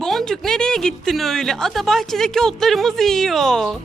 Boncuk nereye gittin öyle? Ada bahçedeki otlarımızı yiyor.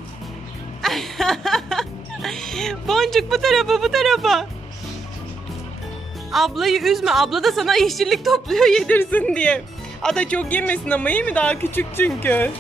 Boncuk bu tarafa bu tarafa. Ablayı üzme. Abla da sana yeşillik topluyor yedirsin diye. Ada çok yemesin ama iyi mi? Daha küçük çünkü.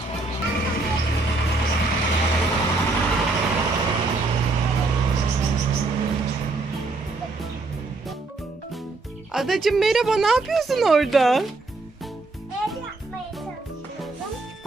Adacım merhaba ne yapıyorsun orada?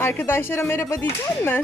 Arkadaşlara merhaba diyecek mi?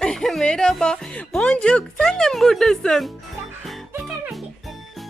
Merhaba. merhaba. Boncuk sen de mi buradasın?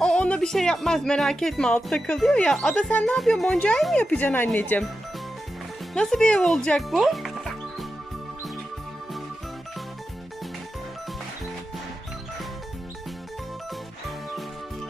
O ona bir şey yapmaz merak etme altta kalıyor ya. Ada sen ne yapıyorsun? Boncuğa mı yapacaksın anneciğim? Nasıl bir ev olacak bu?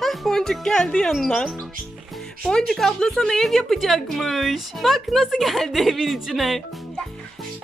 Hah Boncuk geldi yanına. Boncuk abla sana ev yapacakmış. Bak nasıl geldi evin içine.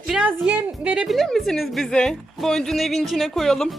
Biraz yem verebilir misiniz bize? Boncuğun evin içine koyalım.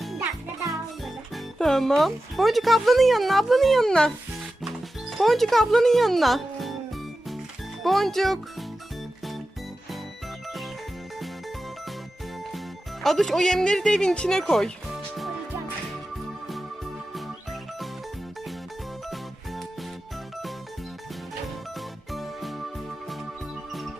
Bir dakika daha olmadı. Tamam. Boncuk ablanın yanına, ablanın yanına. Boncuk ablanın yanına. Boncuk. Aduş o yemleri de evin içine koy.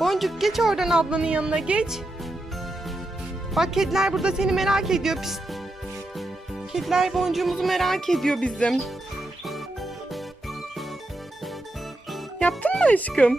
Boncuk geç oradan ablanın yanına geç. Bak kediler burada seni merak ediyor. Pişt. Kediler boncuğumuzu merak ediyor bizim. Yaptın mı aşkım?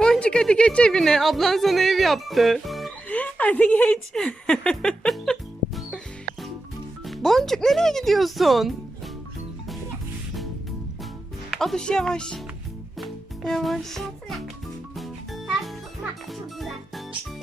Boncuk hadi geç evine. Ablan sana ev yaptı. Hadi geç. Boncuk nereye gidiyorsun? Aduş yavaş. Yavaş. Çok.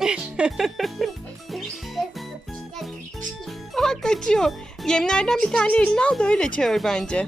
Aha kaçıyor. Yemlerden bir tane eline al da öyle çağır bence.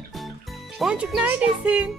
Boncuk neredesin?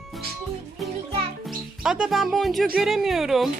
Ada ben boncuğu göremiyorum.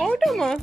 Orada mı?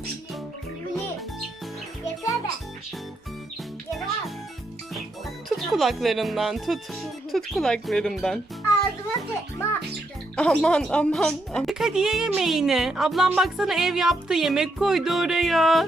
Tut kulaklarından tut. Tut kulaklarından. Ağzıma tekme attı. Aman aman. Hadi ye yemeğini. Ablam baksana ev yaptı. Yemek koydu oraya. Ya.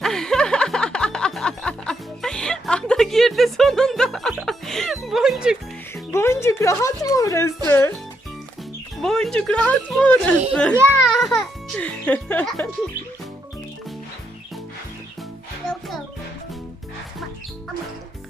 Ada girdi sonunda. Boncuk. Boncuk rahat mı orası? Boncuk rahat mı orası? Ya.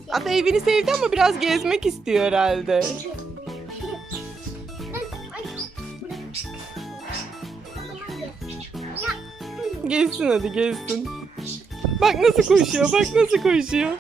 Ada evini sevdi ama biraz gezmek istiyor herhalde. Gezsin hadi gezsin. Bak nasıl koşuyor, bak nasıl koşuyor.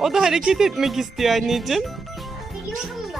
O da hareket etmek istiyor anneciğim. Biliyorum da.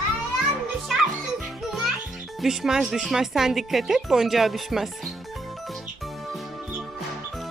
Ayağım düşerse üstüne. Düşmez düşmez sen dikkat et boncuğa düşmez.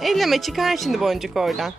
Elleme çıkar şimdi boncuk oradan.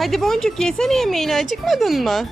Hadi boncuk yesene yemeğini acıkmadın mı?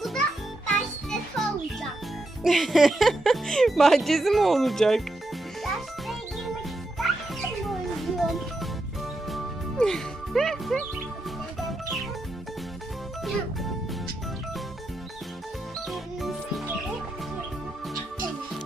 Bu da gazetesi olacak. Bahçesi mi olacak? Gazeteye girmek ister misin oyuncuğum?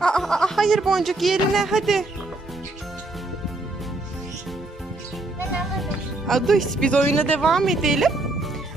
Aa, aa, hayır boncuk yerine hadi. Aduş biz oyuna devam edelim.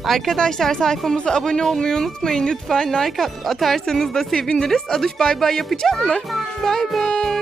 Arkadaşlar sayfamıza abone olmayı unutmayın lütfen. Like at- atarsanız da seviniriz. Aduş bay bay yapacak mı? Bay bay.